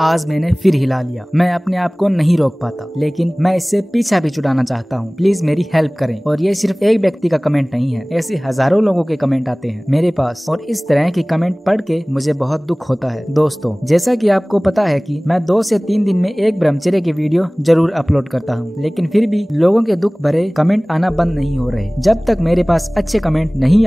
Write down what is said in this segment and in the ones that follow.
आज मैंने फिर हिला लिया। मैं अपने आप को नहीं रोक पाता, लेकिन मैं इससे पीछा भी छुड़ाना चाहता हूँ। प्लीज़ मेरी हेल्प करें। और ये सिर्फ़ एक व्यक्ति का कमेंट नहीं है, ऐसे हज़ारों लोगों के कमेंट आते हैं मेरे पास। और इस तरह के कमेंट पढ़ के मुझे बहुत दुख होता है। दोस्तों, जैसा की आपको पता है की मैं दो से तीन दिन में एक ब्रह्मचर्य की वीडियो ज़रूर अपलोड करता हूँ, लेकिन फिर भी लोगों के दुख भरे कमेंट आना बंद नहीं हो रहे। जब तक मेरे पास अच्छे कमेंट नहीं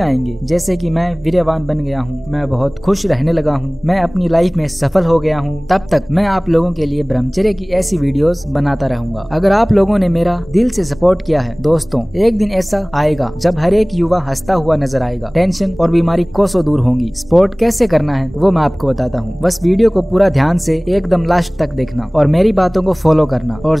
आएँगे, जैसे की मैं वीरवान बन गया हूँ, मैं बहुत खुश रहने लगा हूँ, मैं अपनी लाइफ में सफल हो गया हूँ, तब तक मैं आप लोगों के लिए ब्रह्मचर्य की ऐसी वीडियोस बनाता रहूँगा। अगर आप लोगों ने मेरा दिल से सपोर्ट किया है, दोस्तों, एक दिन ऐसा आएगा जब हर एक युवा हंसता हुआ नज़र आएगा। टेंशन और बीमारी कोसों दूर होंगी। स्पोर्ट कैसे करना है, वो मैं आपको बताता हूँ। बस वीडियो को पूरा ध्यान से एकदम लास्ट तक देखना और मेरी बातों को फॉलो करना और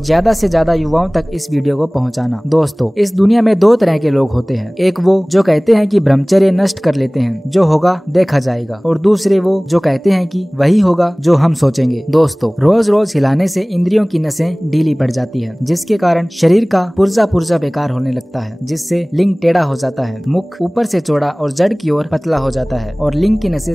ज़्यादा से ज़्यादा युवाओं तक इस वीडियो को पहुँचाना। दोस्तों, इस दुनिया में दो तरह के लोग होते हैं। एक वो जो कहते हैं कि ब्रह्मचर्य नष्ट कर लेते हैं, जो होगा देखा जाएगा। और दूसरे वो जो कहते हैं कि वही होगा जो हम सोचेंगे। दोस्तों रोज रोज हिलाने से इंद्रियों की नसें ढीली पड़ जाती है, जिसके कारण शरीर का पुर्जा पुर्जा बेकार होने लगता है, जिससे लिंग टेढ़ा हो जाता है, मुख ऊपर से चौड़ा और जड़ की ओर पतला हो जाता है, और लिंग की नसें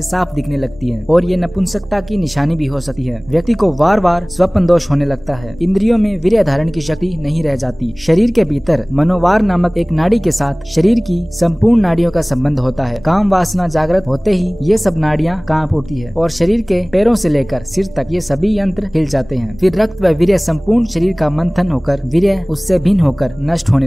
साफ़ दिखने लगती है, और ये नपुंसकता की निशानी भी हो सकती है। व्यक्ति को बार बार स्वप्न दोष होने लगता है। इंद्रियों में वीर धारण की शक्ति नहीं रह जाती। शरीर के भीतर मनोवार नामक एक नाड़ी के साथ शरीर की संपूर्ण नाड़ियों का संबंध होता है। काम वासना जागृत होते ही ये सब नाड़ियाँ काँप उठती है, और शरीर के पैरों से लेकर सिर तक ये सभी यंत्र हिल जाते हैं। फिर रक्त व वीर्य संपूर्ण शरीर का मंथन होकर वीर्य उससे भिन्न होकर नष्ट होने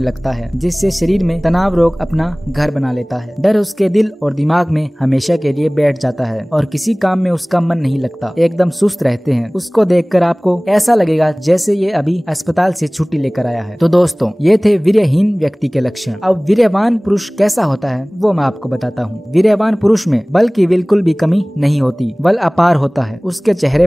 लगता है, जिससे शरीर में तनाव रोग अपना घर बना लेता है। डर उसके दिल और दिमाग में हमेशा के लिए बैठ जाता है और किसी काम में उसका मन नहीं लगता। एकदम सुस्त रहते हैं। उसको देखकर आपको ऐसा लगेगा जैसे ये अभी अस्पताल से छुट्टी लेकर आया है। तो दोस्तों, ये थे वीरहीन व्यक्ति के लक्षण। अब वीरवान पुरुष कैसा होता है, वो मैं आपको बताता हूँ। वीरवान पुरुष में बल की बिल्कुल भी कमी नहीं होती। बल अपार होता है। उसके चेहरे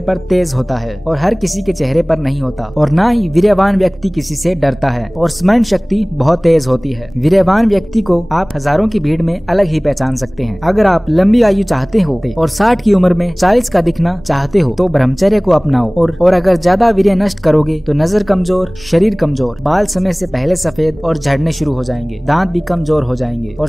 पर तेज होता है और हर किसी के चेहरे पर नहीं होता और न ही वीरवान व्यक्ति किसी से डरता है और स्मरण शक्ति बहुत तेज होती है। वीरवान व्यक्ति को आप हज़ारों की भीड़ में अलग ही पहचान सकते हैं। अगर आप लंबी आयु चाहते हो और साठ की उम्र में चालीस का दिखना चाहते हो तो ब्रह्मचर्य को अपनाओ और और अगर ज़्यादा वीर्य नष्ट करोगे तो नज़र कमज़ोर, शरीर कमज़ोर, बाल समय से पहले सफ़ेद और झड़ने शुरू हो जाएँगे, दांत भी कमज़ोर हो जाएँगे और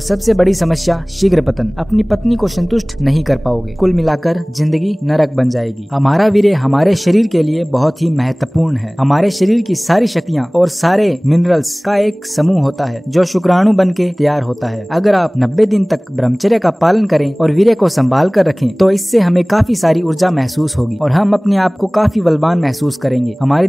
सबसे बड़ी समस्या शीघ्र पतन। अपनी पत्नी को संतुष्ट नहीं कर पाओगे। कुल मिलाकर ज़िंदगी नरक बन जाएगी। हमारा वीर्य हमारे शरीर के लिए बहुत ही महत्वपूर्ण है। हमारे शरीर की सारी शक्तियाँ और सारे मिनरल्स का एक समूह होता है, जो शुक्राणु बन के तैयार होता है। अगर आप नब्बे दिन तक ब्रह्मचर्य का पालन करें और वीर्य को संभाल कर रखें तो इससे हमें काफ़ी सारी ऊर्जा महसूस होगी और हम अपने आप को काफ़ी बलवान महसूस करेंगे। हमारे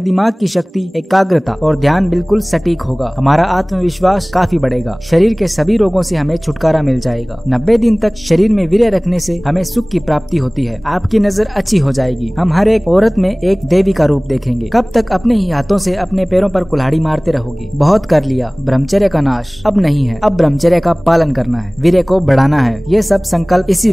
दिमाग की शक्ति, एकाग्रता और ध्यान बिल्कुल सटीक होगा। हमारा आत्मविश्वास काफ़ी बढ़ेगा। शरीर के सभी रोगों से हमें छुटकारा मिल जाएगा। नब्बे दिन तक शरीर में वीर्य रखने से हमें सुख की प्राप्ति होती है। आपकी नज़र अच्छी हो जाएगी। हम हर एक औरत में एक देवी का रूप देखेंगे। कब तक अपने ही हाथों से अपने पैरों पर कुल्हाड़ी मारते रहोगे? बहुत कर लिया। ब्रह्मचर्य का नाश। अब नहीं है। अब ब्रह्मचर्य का पालन करना है। वीर्य को बढ़ाना है। ये सब संकल्प इसी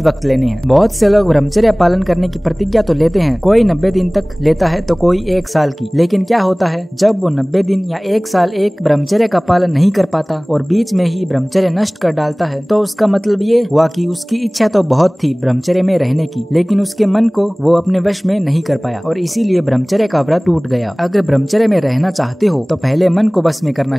वक्त लेने हैं। बहुत से लोग ब्रह्मचर्य पालन करने की प्रतिज्ञा तो लेते हैं। कोई नब्बे दिन तक लेता है तो कोई एक साल की। लेकिन क्या होता है? जब वो नब्बे दिन या एक साल एक ब्रह्मचर्य का पालन नहीं कर पाता और बीच में ही ब्रह्मचर्य नष्ट कर डालता है तो उसका मतलब ये हुआ कि उसकी इच्छा तो बहुत थी ब्रह्मचर्य में रहने की, लेकिन उसके मन को वो अपने वश में नहीं कर पाया और इसीलिए ब्रह्मचर्य का व्रत टूट गया। अगर ब्रह्मचर्य में रहना चाहते हो तो पहले मन को बस में करना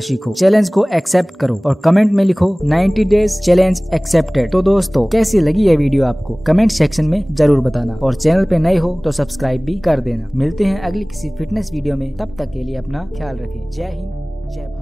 सीखो। चैलेंज को एक्सेप्ट करो और कमेंट में लिखो 90 डेज़ चैलेंज एक्सेप्टेड तो दोस्तों, कैसी लगी ये वीडियो आपको? कमेंट सेक्शन में ज़रूर बताना। और चैनल पे नए हो तो सब्सक्राइब भी कर देना। मिलते हैं अगली किसी फिटनेस वीडियो में। तब तक के लिए अपना ख्याल रखें। जय हिंद, जय भारत।